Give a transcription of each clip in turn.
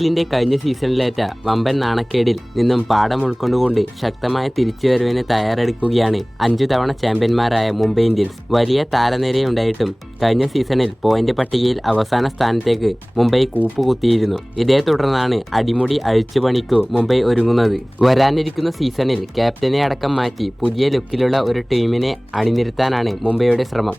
എല്ലിന്റെ കഴിഞ്ഞ സീസണിലേറ്റ വമ്പൻ നാണക്കേടിൽ നിന്നും പാഠം ഉൾക്കൊണ്ടുകൊണ്ട് ശക്തമായ തിരിച്ചുവരവിന് തയ്യാറെടുക്കുകയാണ് അഞ്ചു തവണ ചാമ്പ്യന്മാരായ മുംബൈ ഇന്ത്യൻസ്. വലിയ താരനിരയുണ്ടായിട്ടും കഴിഞ്ഞ സീസണിൽ പോയിന്റ് പട്ടികയിൽ അവസാന സ്ഥാനത്തേക്ക് മുംബൈ കൂപ്പുകുത്തിയിരുന്നു. ഇതേ തുടർന്നാണ് അടിമുടി അഴിച്ചുപണിക്കു മുംബൈ ഒരുങ്ങുന്നത്. വരാനിരിക്കുന്ന സീസണിൽ ക്യാപ്റ്റനെ അടക്കം മാറ്റി പുതിയ ലുക്കിലുള്ള ഒരു ടീമിനെ അണിനിരത്താനാണ് മുംബൈയുടെ ശ്രമം.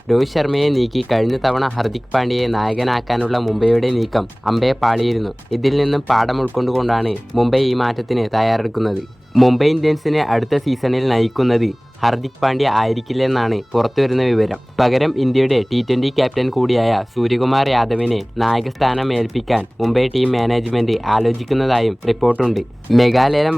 രോഹിത് ശർമ്മയെ നീക്കി കഴിഞ്ഞ തവണ ഹർദിക് പാണ്ഡ്യയെ നായകനാക്കാനുള്ള മുംബൈയുടെ നീക്കം അമ്പയെ പാളിയിരുന്നു. ഇതിൽ നിന്നും പാഠം ഉൾക്കൊണ്ടുകൊണ്ടാണ് മുംബൈ ഈ മാറ്റത്തിന് തയ്യാറെടുക്കുന്നത്. മുംബൈ ഇന്ത്യൻസിനെ അടുത്ത സീസണിൽ നയിക്കുന്നത് ഹർദിക് പാണ്ഡ്യ ആയിരിക്കില്ലെന്നാണ് പുറത്തുവരുന്ന വിവരം. പകരം ഇന്ത്യയുടെ ടി ട്വന്റി ക്യാപ്റ്റൻ കൂടിയായ സൂര്യകുമാർ യാദവിനെ നായകസ്ഥാനം ഏൽപ്പിക്കാൻ മുംബൈ ടീം മാനേജ്മെന്റ് ആലോചിക്കുന്നതായും റിപ്പോർട്ടുണ്ട്. മെഗാലയം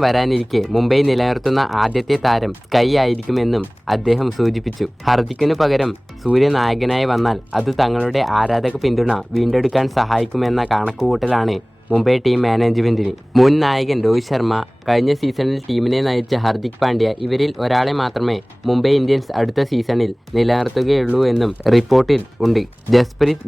വരാനിരിക്കെ മുംബൈ നിലനിർത്തുന്ന ആദ്യത്തെ താരം സ്കൈ ആയിരിക്കുമെന്നും അദ്ദേഹം സൂചിപ്പിച്ചു. ഹർദിക്കിനു പകരം സൂര്യ നായകനായി വന്നാൽ അത് തങ്ങളുടെ ആരാധക പിന്തുണ വീണ്ടെടുക്കാൻ സഹായിക്കുമെന്ന കണക്കുകൂട്ടലാണ് മുംബൈ ടീം മാനേജ്മെന്റിന്. മുൻ നായകൻ രോഹിത് ശർമ്മ കഴിഞ്ഞ സീസണിൽ ടീമിനെ നയിച്ച ഹർദിക് പാണ്ഡ്യ ഇവരിൽ ഒരാളെ മാത്രമേ മുംബൈ ഇന്ത്യൻസ് അടുത്ത സീസണിൽ നിലനിർത്തുകയുള്ളൂ എന്നും റിപ്പോർട്ടിൽ ഉണ്ട്. ജസ്പ്രീത്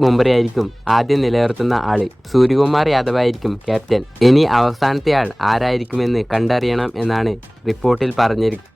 മുംബൈയായിരിക്കും ആദ്യം നിലനിർത്തുന്ന ആൾ. സൂര്യകുമാർ യാദവ് ആയിരിക്കും ക്യാപ്റ്റൻ. ഇനി അവസാനത്തെ ആൾ ആരായിരിക്കുമെന്ന് കണ്ടറിയണം എന്നാണ് റിപ്പോർട്ടിൽ പറഞ്ഞിരിക്കുന്നത്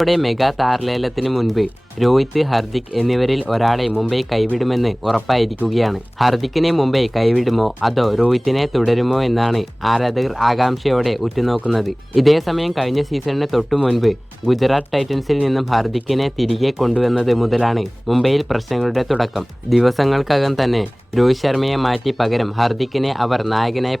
ഇതോടെ മെഗാ താരലേലത്തിന് മുൻപ് രോഹിത് ഹർദിക് എന്നിവരിൽ ഒരാളെ മുംബൈ കൈവിടുമെന്ന് ഉറപ്പായിരിക്കുകയാണ്. ഹർദിക്കിനെ മുംബൈ കൈവിടുമോ അതോ രോഹിത്തിനെ തുടരുമോ എന്നാണ് ആരാധകർ ആകാംക്ഷയോടെ ഉറ്റുനോക്കുന്നത്. ഇതേസമയം കഴിഞ്ഞ സീസണിന് തൊട്ടു മുൻപ് ഗുജറാത്ത് ടൈറ്റൻസിൽ നിന്നും ഹർദിക്കിനെ തിരികെ കൊണ്ടുവന്നത് മുതലാണ് മുംബൈയിൽ പ്രശ്നങ്ങളുടെ തുടക്കം. ദിവസങ്ങൾക്കകം തന്നെ രോഹിത് ശർമ്മയെ മാറ്റി പകരം ഹർദിക്കിനെ അവർ നായകനായി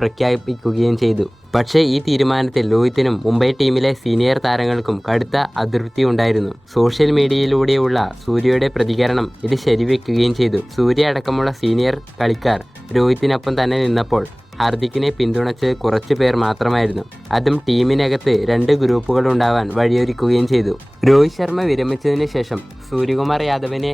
പ്രഖ്യാപിക്കുകയും ചെയ്തു. പക്ഷേ ഈ തീരുമാനത്തിൽ ലോഹിത്തിനും മുംബൈ ടീമിലെ സീനിയർ താരങ്ങൾക്കും കടുത്ത അതൃപ്തി ഉണ്ടായിരുന്നു. സോഷ്യൽ മീഡിയയിലൂടെയുള്ള സൂര്യയുടെ പ്രതികരണം ഇത് ശരിവെക്കുകയും ചെയ്തു. സൂര്യ അടക്കമുള്ള സീനിയർ കളിക്കാർ രോഹിത്തിനൊപ്പം തന്നെ നിന്നപ്പോൾ ഹാർദിക്കിനെ പിന്തുണച്ചത് കുറച്ചു പേർ മാത്രമായിരുന്നു. അതും ടീമിനകത്ത് രണ്ട് ഗ്രൂപ്പുകൾ ഉണ്ടാവാൻ വഴിയൊരുക്കുകയും ചെയ്തു. രോഹിത് ശർമ്മ വിരമിച്ചതിന് ശേഷം സൂര്യകുമാർ യാദവിനെ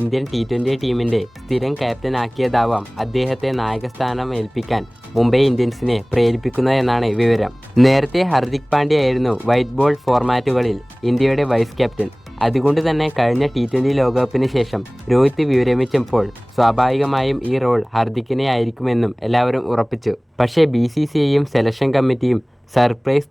ഇന്ത്യൻ ടി ട്വന്റി ടീമിന്റെ സ്ഥിരം ക്യാപ്റ്റനാക്കിയതാവാം അദ്ദേഹത്തെ നായകസ്ഥാനം ഏൽപ്പിക്കാൻ മുംബൈ ഇന്ത്യൻസിനെ പ്രേരിപ്പിക്കുന്നതെന്നാണ് വിവരം. നേരത്തെ ഹർദിക് പാണ്ഡ്യ ആയിരുന്നു വൈറ്റ് ബോൾ ഫോർമാറ്റുകളിൽ ഇന്ത്യയുടെ വൈസ് ക്യാപ്റ്റൻ അതുകൊണ്ട് തന്നെ കഴിഞ്ഞ ടി ട്വന്റി ലോകകപ്പിന് ശേഷം രോഹിത് വിരമിച്ചപ്പോൾ സ്വാഭാവികമായും ഈ റോൾ ഹർദിക്കിനെ ആയിരിക്കുമെന്നും എല്ലാവരും ഉറപ്പിച്ചു. പക്ഷേ ബി സി സി ഐയും സെലക്ഷൻ കമ്മിറ്റിയും സർപ്രൈസ്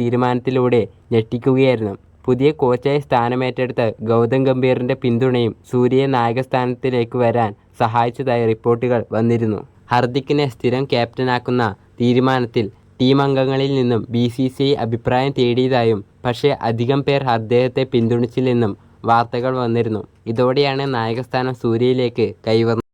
തീരുമാനത്തിലൂടെ ഞെട്ടിക്കുകയായിരുന്നു. പുതിയ കോച്ചായി സ്ഥാനമേറ്റെടുത്ത ഗൗതം ഗംഭീറിന്റെ പിന്തുണയും സൂര്യയെ നായകസ്ഥാനത്തിലേക്ക് വരാൻ സഹായിച്ചതായി റിപ്പോർട്ടുകൾ വന്നിരുന്നു. ഹർദിക്കിനെ സ്ഥിരം ക്യാപ്റ്റനാക്കുന്ന തീരുമാനത്തിൽ ടീം അംഗങ്ങളിൽ നിന്നും ബി സി സി അഭിപ്രായം തേടിയതായും പക്ഷേ അധികം പേർ അദ്ദേഹത്തെ പിന്തുണച്ചില്ലെന്നും വാർത്തകൾ വന്നിരുന്നു. ഇതോടെയാണ് നായകസ്ഥാനം സൂര്യയിലേക്ക് കൈവന്നത്.